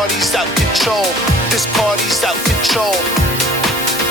party's out control. This party's out control.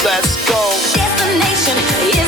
Let's go. Destination.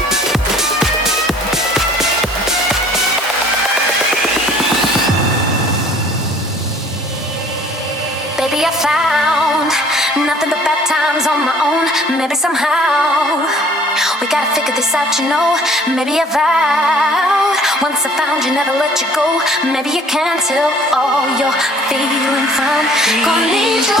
but you know, maybe I vowed. Once I found you, never let you go. Maybe you can tell all you're feeling from. Gonna need you,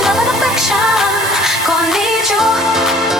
love and affection. Gonna need you.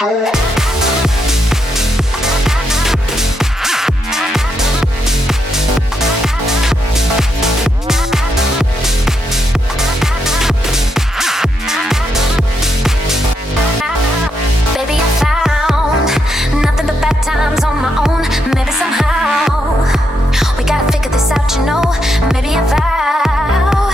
control.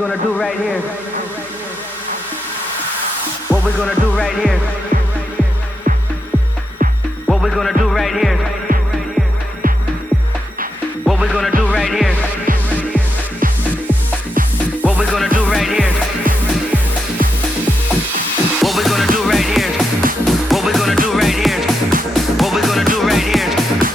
going to do right here.